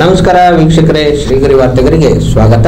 ನಮಸ್ಕಾರ ವೀಕ್ಷಕರೇ, ಶ್ರೀಗರಿ ವಾರ್ತೆಗರಿಗೆ ಸ್ವಾಗತ.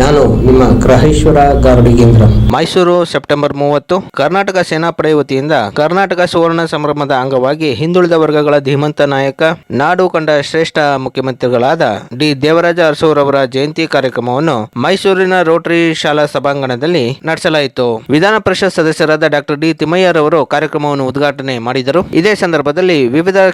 ನಾನು ನಿಮ್ಮ ಗ್ರಹೇಶ್ವರ ಗಾರ್ಡಿಗೇಂದ್ರ ಮೈಸೂರು, ಸೆಪ್ಟೆಂಬರ್ ಮೂವತ್ತು. ಕರ್ನಾಟಕ ಸೇನಾಪಡೆ ವತಿಯಿಂದ ಕರ್ನಾಟಕ ಸುವರ್ಣ ಸಂಭ್ರಮದ ಅಂಗವಾಗಿ ಹಿಂದುಳಿದ ವರ್ಗಗಳ ಧೀಮಂತ ನಾಯಕ, ನಾಡು ಕಂಡ ಶ್ರೇಷ್ಠ ಮುಖ್ಯಮಂತ್ರಿಗಳಾದ ಡಿ. ದೇವರಾಜ ಅರಸೂರವರ ಜಯಂತಿ ಕಾರ್ಯಕ್ರಮವನ್ನು ಮೈಸೂರಿನ ರೋಟರಿ ಶಾಲಾ ಸಭಾಂಗಣದಲ್ಲಿ ನಡೆಸಲಾಯಿತು. ವಿಧಾನ ಪರಿಷತ್ ಸದಸ್ಯರಾದ ಡಾಕ್ಟರ್ ಡಿ. ತಿಮ್ಮಯ್ಯರವರು ಕಾರ್ಯಕ್ರಮವನ್ನು ಉದ್ಘಾಟನೆ ಮಾಡಿದರು. ಇದೇ ಸಂದರ್ಭದಲ್ಲಿ ವಿವಿಧ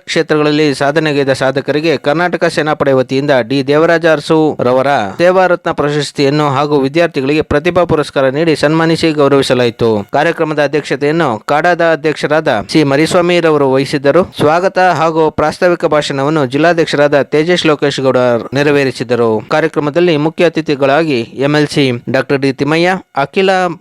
ಕ್ಷೇತ್ರಗಳಲ್ಲಿ ಸಾಧನೆಗೈದ ಸಾಧಕರಿಗೆ ಕರ್ನಾಟಕ ಸೇನಾಪಡೆ ವತಿಯಿಂದ ಡಿ. ದೇವರಾಜ ಅರಸು ರವರ ಸೇವಾರತ್ನ ಪ್ರಶಸ್ತಿಯನ್ನು ಹಾಗೂ ವಿದ್ಯಾರ್ಥಿಗಳಿಗೆ ಪ್ರತಿಭಾ ಪುರಸ್ಕಾರ ನೀಡಿ ಸನ್ಮಾನಿಸಿ ಗೌರವಿಸಲಾಯಿತು. ಕಾರ್ಯಕ್ರಮದ ಅಧ್ಯಕ್ಷತೆಯನ್ನು ಕಾಡಾದ ಅಧ್ಯಕ್ಷರಾದ ಸಿ. ಮರಿಸ್ವಾಮಿ ರವರು ವಹಿಸಿದ್ದರು. ಸ್ವಾಗತ ಹಾಗೂ ಪ್ರಾಸ್ತಾವಿಕ ಭಾಷಣವನ್ನು ಜಿಲ್ಲಾಧ್ಯಕ್ಷರಾದ ತೇಜಸ್ ಲೋಕೇಶ್ ಗೌಡ ನೆರವೇರಿಸಿದರು. ಕಾರ್ಯಕ್ರಮದಲ್ಲಿ ಮುಖ್ಯ ಅತಿಥಿಗಳಾಗಿ ಎಂಎಲ್ಸಿ ಡಾಕ್ಟರ್ ಡಿ. ತಿಮ್ಮಯ್ಯ, ಅಖಿಲ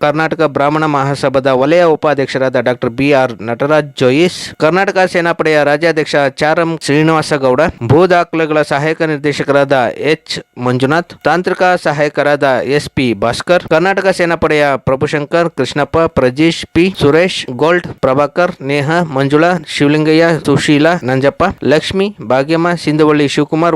ಕರ್ನಾಟಕ ಬ್ರಾಹ್ಮಣ ಮಹಾಸಭಾದ ವಲಯ ಉಪಾಧ್ಯಕ್ಷರಾದ doctor B. R. Nataraj Jois, Karnataka ಸೇನಾಪಡೆಯ ರಾಜ್ಯಾಧ್ಯಕ್ಷ ಚಾರಂ ಶ್ರೀನಿವಾಸ ಗೌಡ ಭೂ ದಾಖಲೆಗಳ ಸಹಾಯಕ ನಿರ್ದೇಶಕರಾದ ಎಚ್. ಮಂಜುನಾಥ್, ತಾಂತ್ರಿಕ ಸಹಾಯಕರಾದ ಎಸ್. ಪಿ. ಭಾಸ್ಕರ್, ಕರ್ನಾಟಕ ಸೇನಾಪಡೆಯ ಪ್ರಭುಶಂಕರ್, ಕೃಷ್ಣಪ್ಪ, ಪ್ರಜೀಶ್, ಪಿ. ಸುರೇಶ್, ಗೋಲ್ಡ್, ಪ್ರಭಾಕರ್, ನೇಹ, ಮಂಜುಳಾ, ಶಿವಲಿಂಗಯ್ಯ, ಸುಶೀಲಾ, ನಂಜಪ್ಪ, ಲಕ್ಷ್ಮಿ, ಭಾಗ್ಯಮ್ಮ, ಸಿಂಧವಳ್ಳಿ, ಶಿವಕುಮಾರ್,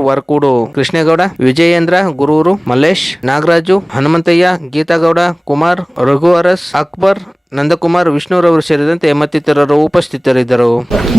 ವರಕೂಡು, ಕೃಷ್ಣೇಗೌಡ, ವಿಜಯೇಂದ್ರ, ಗುರೂರು, ಮಲ್ಲೇಶ್, ನಾಗರಾಜು, ಹನುಮಂತಯ್ಯ, ಗೀತಾಗೌಡ, ಕುಮಾರ್, ರಘು ಅರಸ್, ಅಕ್ಬರ್ ನಂದಕುಮಾರ್ ವಿಷ್ಣುರವರು ಸೇರಿದಂತೆ ಮತ್ತಿತರರು ಉಪಸ್ಥಿತರಿದ್ದರು.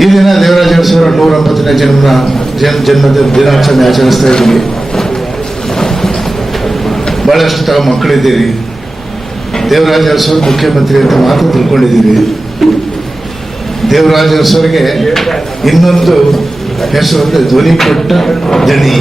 ಈ ದಿನ ದೇವರಾಜ ನೂರ ಒಂಬತ್ತನೇ ಜನ್ಮ, ಜನ್ ಜನ್ಮದ ದಿನಾಚರಣೆ ಆಚರಿಸ್ತಾ ಇದ್ದೀವಿ. ಬಹಳಷ್ಟು ತಾವು ಮಕ್ಕಳಿದ್ದೀರಿ. ದೇವರಾಜ ಮುಖ್ಯಮಂತ್ರಿ ಅಂತ ಮಾತು ತಿಳ್ಕೊಂಡಿದ್ದೀರಿ. ದೇವರಾಜ ಅರಸರಿಗೆ ಇನ್ನೊಂದು ಹೆಸರು ಅಂದ್ರೆ ಧ್ವನಿ ಕೊಟ್ಟ ದಣಿ.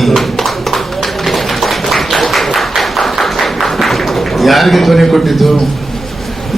ಯಾರಿಗೆ ಧ್ವನಿ ಕೊಟ್ಟಿದ್ದು?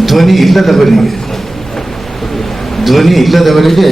ಧ್ವನಿ ಇಲ್ಲದವರಿಗೆ ಧ್ವನಿ ಇಲ್ಲದವರಿಗೆ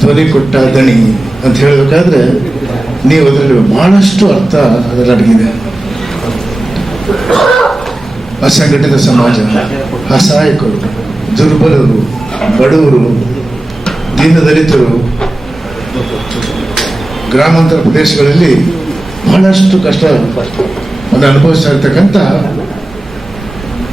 ಧ್ವನಿ ಕೊಟ್ಟ ದಣಿ ಅಂತ ಹೇಳಬೇಕಾದ್ರೆ ನೀವು ಅದರಲ್ಲಿ ಬಹಳಷ್ಟು ಅರ್ಥ ಅದರಲ್ಲಿ ಅಡಗಿದೆ. ಅಸಂಘಟಿತ ಸಮಾಜ, ಅಸಹಾಯಕರು, ದುರ್ಬಲರು, ಬಡವರು ದೀನ ದಲಿತರು ಗ್ರಾಮಾಂತರ ಪ್ರದೇಶಗಳಲ್ಲಿ ಬಹಳಷ್ಟು ಕಷ್ಟ ಅನುಭವಿಸ್ತಾ ಇರ್ತಕ್ಕಂಥ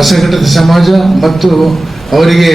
ಅಸಂಘಟಿತ ಸಮಾಜ ಮತ್ತು ಅವರಿಗೆ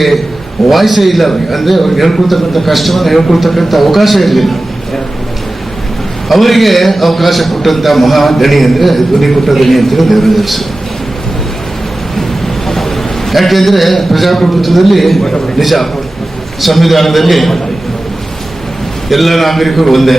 ವಾಯ್ಸೇ ಇಲ್ಲ ಅಂದರೆ ಅವ್ರಿಗೆ ಹೇಳ್ಕೊಳ್ತಕ್ಕಂಥ ಕಷ್ಟವನ್ನು ಹೇಳ್ಕೊಳ್ತಕ್ಕಂಥ ಅವಕಾಶ ಇರಲಿಲ್ಲ. ಅವರಿಗೆ ಅವಕಾಶ ಕೊಟ್ಟಂತ ಮಹಾ ದಣಿ ಅಂದ್ರೆ ಧ್ವನಿ ಕೊಟ್ಟ ದಣಿ ಅಂತೇಳಿ ಹೇಳಿ ಯಾಕೆಂದ್ರೆ ಪ್ರಜಾಪ್ರಭುತ್ವದಲ್ಲಿ ನಿಜ, ಸಂವಿಧಾನದಲ್ಲಿ ಎಲ್ಲ ನಾಗರಿಕರು ಒಂದೇ.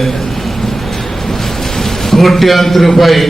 ಕೋಟ್ಯಾಂತರ ರೂಪಾಯಿ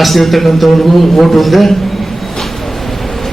ಆಸ್ತಿ ಇರ್ತಕ್ಕಂಥವ್ರಿಗೂ ಓಟ್ ಒಂದೇ.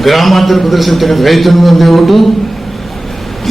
ಗ್ರಾಮಾಂತರ ಪ್ರದರ್ಶಿರ್ತಕ್ಕಂಥ ರೈತನಿಗೂ ಒಂದೇ ಓಟು,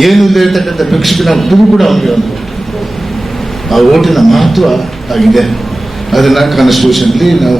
ಏನು ಇಲ್ಲದೆ ಇರ್ತಕ್ಕಂಥ ಭಿಕ್ಷಕನ ಹುಡುಗೂ ಕೂಡ ಅವನಿಗೆ ಒಂದು ಆ ಓಟಿನ ಮಹತ್ವ ಆಗಿದೆ. ಅದನ್ನ ಕಾನ್ಸ್ಟಿಟ್ಯೂಷನ್ಲಿ ನಾವು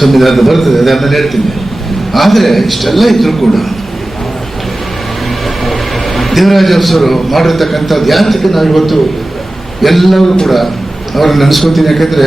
ಸಂವಿಧಾನದ ಬರ್ತದೆ ಅದನ್ನು ಹೇಳ್ತೀನಿ. ಆದರೆ ಇಷ್ಟೆಲ್ಲ ಇದ್ರೂ ಕೂಡ ದೇವರಾಜ ಅರಸರು ಮಾಡಿರ್ತಕ್ಕಂಥದ್ದು ಯಾತಕ್ಕೆ ನಾವು ಇವತ್ತು ಎಲ್ಲರೂ ಕೂಡ ಅವ್ರನ್ನ ನೆನೆಸ್ಕೊತೀನಿ ಯಾಕಂದ್ರೆ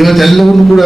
ಇವತ್ತೆಲ್ಲವನ್ನು ಕೂಡ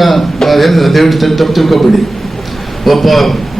ಏನು ದಯವಿಟ್ಟು ತಪ್ಪು ತಿಳ್ಕೊಬೇಡಿ ಒಬ್ಬ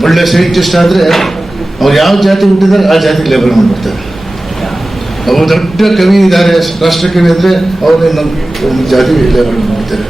ಒಳ್ಳೆ ಸೈಂಟಿಸ್ಟ್ ಆದರೆ ಅವ್ರು ಯಾವ ಜಾತಿ ಹುಟ್ಟಿದ್ದಾರೆ ಆ ಜಾತಿ ಲೇಬಲ್ ಮಾಡ್ಬಿಡ್ತಾರೆ. ಒಬ್ಬ ದೊಡ್ಡ ಕವಿ ಇದ್ದಾರೆ, ರಾಷ್ಟ್ರ ಕವಿ ಅಂದರೆ ಅವರು ಇನ್ನೊಂದು ಜಾತಿ ಲೇಬಲ್ ಮಾಡ್ತಾರೆ.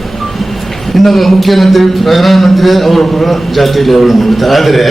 ಇನ್ನೊಬ್ಬ ಮುಖ್ಯಮಂತ್ರಿ, ಪ್ರಧಾನಮಂತ್ರಿ ಅವರೊಬ್ಬರ ಜಾತಿ ಲೇಬಲ್ ಮಾಡ್ತಾರೆ ಆದರೆ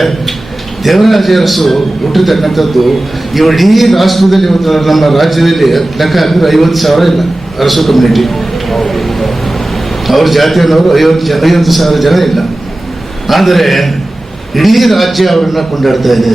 ದೇವರಾಜ ಅರಸು ಹುಟ್ಟಿರ್ತಕ್ಕಂಥದ್ದು ಇಡೀ ರಾಷ್ಟ್ರದಲ್ಲಿ ಇವತ್ತು ನಮ್ಮ ರಾಜ್ಯದಲ್ಲಿ ಲೆಕ್ಕ ಹಾಕಿದ್ರೆ ಐವತ್ತು ಸಾವಿರ ಇಲ್ಲ, ಅರಸು ಕಮ್ಯುನಿಟಿ ಅವ್ರ ಜಾತಿಯನ್ನವರು ಐವತ್ತು ಜನ, ಐವತ್ತು ಸಾವಿರ ಜನ ಇಲ್ಲ. ಆದರೆ ಇಡೀ ರಾಜ್ಯ ಅವರನ್ನ ಕೊಂಡಾಡ್ತಾ ಇದೆ.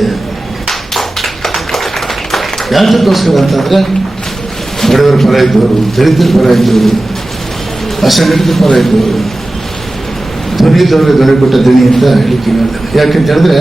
ಯಾತಕ್ಕೋಸ್ಕರ ಅಂತಂದ್ರೆ ಬಡವರ ಪರ ಇದ್ದವರು, ದಲಿತರ ಪರ ಇದ್ದವರು, ಅಸಂಘಟಿತ ಪರ ಇದ್ದವರು, ಧ್ವನಿದವರಿಗೆ ದೊರೆ ಕೊಟ್ಟ ಧ್ವನಿ ಅಂತ ಹೇಳಿಕೆ ಹೇಳ್ತಾರೆ ಯಾಕೆಂತ ಹೇಳಿದ್ರೆ,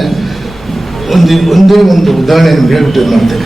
ಒಂದು, ಒಂದೇ ಒಂದು ಉದಾಹರಣೆ ಹೇಳ್ಬಿಟ್ಟು ಮಾಡ್ತೇವೆ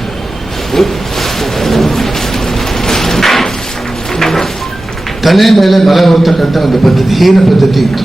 ತಲೆ ಮೇಲೆ ಮಲ ಬರ್ತಕ್ಕಂಥ ಒಂದು ಪದ್ಧತಿ, ಹೀನ ಪದ್ಧತಿ ಇತ್ತು.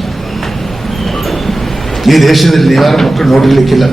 ಈ ದೇಶದಲ್ಲಿ ಯಾರ ಮಕ್ಕಳು ನೋಡಿರ್ಲಿಕ್ಕಿಲ್ಲ.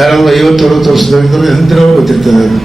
ಯಾರೋ ಐವತ್ತು, ಅರವತ್ತು ವರ್ಷದವರಿದ್ದರು ಎಂತನೋ ಗೊತ್ತಿರ್ತದೆ ಅದು.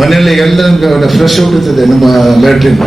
ಮನೆಯಲ್ಲಿ ಎಲ್ಲ ಫ್ರೆಶ್ ಔಟ್ ಇರ್ತದೆ ನಮ್ಮ ಲ್ಯಾಟ್ರಿನ್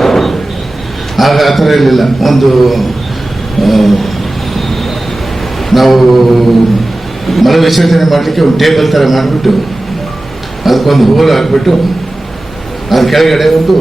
ಆಗ ಆ ಥರ ಇರಲಿಲ್ಲ. ಒಂದು ನಾವು ಮಲ ವಿಸರ್ಜನೆ ಮಾಡಲಿಕ್ಕೆ ಒಂದು ಟೇಬಲ್ ಥರ ಮಾಡಿಬಿಟ್ಟು, ಅದಕ್ಕೊಂದು ಹೋಲ್ ಹಾಕ್ಬಿಟ್ಟು, ಅದ್ರ ಕೆಳಗಡೆ ಒಂದು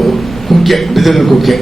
ಕುಕ್ಕೆ, ಬಿದಿರಿನ ಕುಕ್ಕೆ.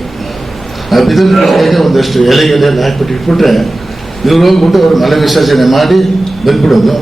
ಆ ಬಿದಿರಿನ ಕುಕ್ಕೆಗೆ ಒಂದಷ್ಟು ಎಲೆಗೆಲೆ ಹಾಕ್ಬಿಟ್ಟು ಇಟ್ಬಿಟ್ರೆ ಇವ್ರು ಹೋಗ್ಬಿಟ್ಟು ಅವ್ರು ಮಲ ವಿಸರ್ಜನೆ ಮಾಡಿ ಬಂದ್ಬಿಡೋದು.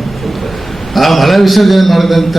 ಆ ಮಲ ವಿಸರ್ಜನೆ ಮಾಡಿದಂಥ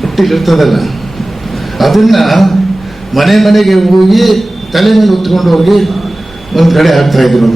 ಬುಟ್ಟಿಲಿರ್ತದಲ್ಲ ಅದನ್ನ ಮನೆ ಮನೆಗೆ ಹೋಗಿ ತಲೆ ಮೇಲೆ ಹೊತ್ಕೊಂಡು ಹೋಗಿ ಒಂದು ಕಡೆ ಹಾಕ್ತಾ ಇದ್ರು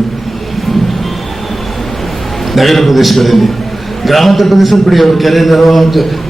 ನಗರ ಪ್ರದೇಶಗಳಲ್ಲಿ. ಗ್ರಾಮಾಂತರ ಪ್ರದೇಶದಲ್ಲಿ ಬಿಡಿ, ಅವ್ರು ಕೆರೆಯಿಂದನೋ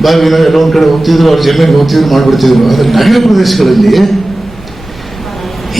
ಬಾವಿನ ಎಲ್ಲೋ ಒಂದು ಕಡೆ ಹೋಗ್ತಿದ್ರು, ಅವ್ರ ಜಮೀನಿಗೆ ಹೋಗ್ತಿದ್ರು, ಮಾಡ್ಬಿಡ್ತಿದ್ರು. ಆದರೆ ನಗರ ಪ್ರದೇಶಗಳಲ್ಲಿ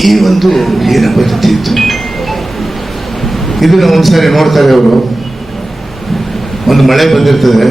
ಈ ಒಂದು ಏನ ಪದ್ಧತಿ ಇತ್ತು ಇದನ್ನ ಒಂದ್ಸಾರಿ ನೋಡ್ತಾರೆ ಅವರು. ಒಂದು ಮಳೆ ಬಂದಿರ್ತದೆ.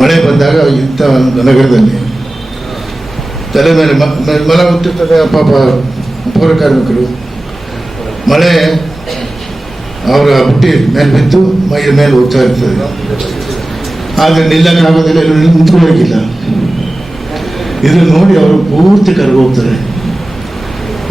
ಮಳೆ ಬಂದಾಗ ಇಂಥ ಒಂದು ನಗರದಲ್ಲಿ. ತಲೆ ಮೇಲೆ ಮಲ ಹುಟ್ಟಿರ್ತದೆ ಪಾಪ ಪೌರ ಕಾರ್ಮಿಕರು. ಮಳೆ ಅವರ ಬುಟ್ಟಿ ಮೇಲೆ ಬಿದ್ದು ಮೈಯ ಮೇಲೆ ಹೋಗ್ತಾ ಇರ್ತದೆ. ಆದರೆ ನಿಲ್ಲಕ್ಕಾಗೋದಿಲ್ಲ ನಿಂತ್ಕೊಳ್ಳೋಕ್ಕಿಲ್ಲ ಇದನ್ನು ನೋಡಿ ಅವರು ಪೂರ್ತಿ ಕರ್ಗೋಗ್ತಾರೆ.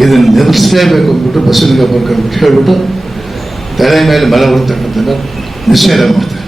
ಇದನ್ನು ನಿಲ್ಲಿಸಲೇಬೇಕು ಅಂದ್ಬಿಟ್ಟು ಬಸ್ಸಿನ ಬರ್ಕೊಂಡ್ಬಿಟ್ಟು ಹೇಳ್ಬಿಟ್ಟು ತಲೆ ಮೇಲೆ ಮಲ ಹೊರ್ತಕ್ಕಂಥ ನಿಷೇಧ ಮಾಡ್ತಾರೆ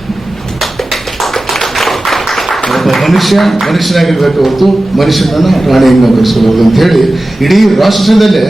ಒಬ್ಬ ಮನುಷ್ಯ ಮನುಷ್ಯನಾಗಿರ್ಬೇಕು ಹೊರತು ಮನುಷ್ಯನನ್ನು ಪ್ರಾಣಿಯನ್ನು ಕಳಿಸಬಹುದು ಅಂತ ಹೇಳಿ ಇಡೀ ರಾಷ್ಟ್ರದಲ್ಲೇ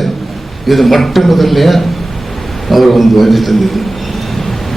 ಇದು ಮೊಟ್ಟ ಮೊದಲನೇ ಅವರ ಒಂದು ವರದಿ ತಂದಿದ್ದು.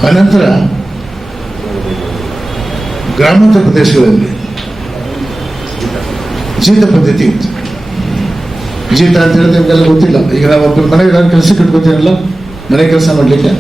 ಅನಂತರ ಗ್ರಾಮಾಂತರ ಪ್ರದೇಶಗಳಲ್ಲಿ ಜೀತ ಪದ್ಧತಿ ಇತ್ತು. ಜೀತ ಅಂತ ಹೇಳಿದ್ರೆ ನಿಮಗೆಲ್ಲ ಗೊತ್ತಿಲ್ಲ. ಈಗ ನಾವು ಒಬ್ಬರು ಮನೆಗೆ ನಾನು ಕೆಲಸಕ್ಕೆ ಕಟ್ಕೋತೀನಲ್ಲ ಮನೆ ಕೆಲಸ ಮಾಡಲಿಕ್ಕೆ?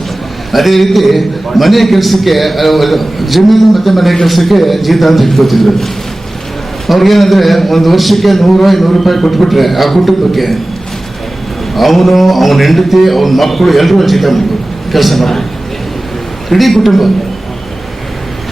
ಅದೇ ರೀತಿ ಮನೆ ಕೆಲಸಕ್ಕೆ ಜಮೀನು ಮತ್ತು ಮನೆ ಕೆಲಸಕ್ಕೆ ಜೀತ ಅಂತ ಇಟ್ಕೋತಿದ್ರು. ಅವ್ರಿಗೇನಂದ್ರೆ ಒಂದು ವರ್ಷಕ್ಕೆ ನೂರು ನೂರು ರೂಪಾಯಿ ಕೊಟ್ಬಿಟ್ರೆ ಆ ಕುಟುಂಬಕ್ಕೆ ಅವನು, ಅವನ ಹೆಂಡತಿ, ಅವನ ಮಕ್ಕಳು ಎಲ್ಲರೂ ಜೀತ ಮಾಡ್ಬೇಕು, ಕೆಲಸ ಮಾಡಿ ಇಡೀ ಕುಟುಂಬ.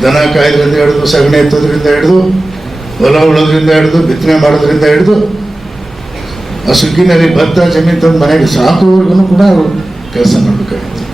ದನ ಕಾಯೋದ್ರಿಂದ ಹಿಡಿದು, ಸಗಣಿ ಎತ್ತೋದ್ರಿಂದ ಹಿಡಿದು, ಹೊಲ ಉಳೋದ್ರಿಂದ ಹಿಡಿದು, ಬಿತ್ತನೆ ಮಾಡೋದ್ರಿಂದ ಹಿಡಿದು, ಆ ಸುಗ್ಗಿನಲ್ಲಿ ಭತ್ತ ಜಮೀನು ತಂದು ಮನೆಗೆ ಸಾಕುವವರೆಗೂ ಕೂಡ ಅವರು ಕೆಲಸ ಮಾಡಬೇಕಾಗಿತ್ತು.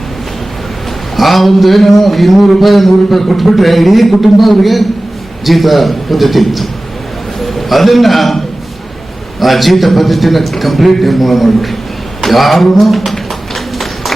ಆ ಒಂದು ಏನು ಇನ್ನೂರು ರೂಪಾಯಿ ನೂರು ರೂಪಾಯಿ ಕೊಟ್ಬಿಟ್ರೆ ಇಡೀ ಕುಟುಂಬ ಅವ್ರಿಗೆ ಜೀತ ಪದ್ಧತಿ ಇತ್ತು. ಅದನ್ನ ಆ ಜೀತ ಪದ್ಧತಿನ ಕಂಪ್ಲೀಟ್ ನಿರ್ಮೂಲ ಮಾಡಿಬಿಟ್ರು. ಯಾರೂ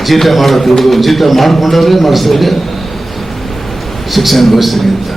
ಜೀತ ಮಾಡೋಕೆ ಹುಡುಗರು ಜೀತ ಮಾಡ್ಕೊಂಡವ್ರೆ ಮಾಡಿಸ್ತಾರೆ ಶಿಕ್ಷಣ ಅನುಭವಿಸ್ತೀನಿ ಅಂತ.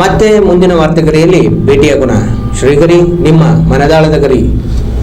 ಮತ್ತೆ ಮುಂದಿನ ವಾರ್ತೆಗರಿಯಲ್ಲಿ ಭೇಟಿಯಾಗೋಣ. ಶ್ರೀಗರಿ ನಿಮ್ಮ ಮನದಾಳದ ಗರಿ.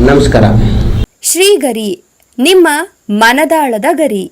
ನಮಸ್ಕಾರ. ಶ್ರೀಗರಿ ನಿಮ್ಮ ಮನದಾಳದ ಗರಿ.